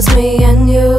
just me and you.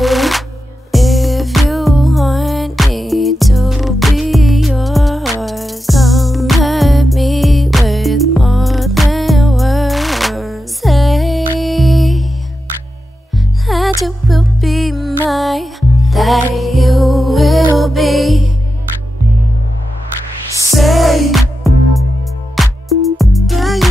If you want me to be yours Come at me with more than words. Say that you will be mine That you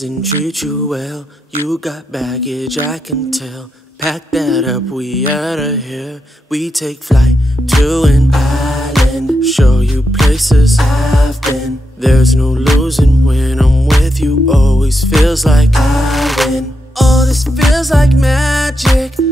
doesn't treat you well. You got baggage, I can tell. Pack that up, we outta here. We take flight to an island. Show you places I've been. There's no losing when I'm with you. Always feels like I win. Oh, this feels like magic.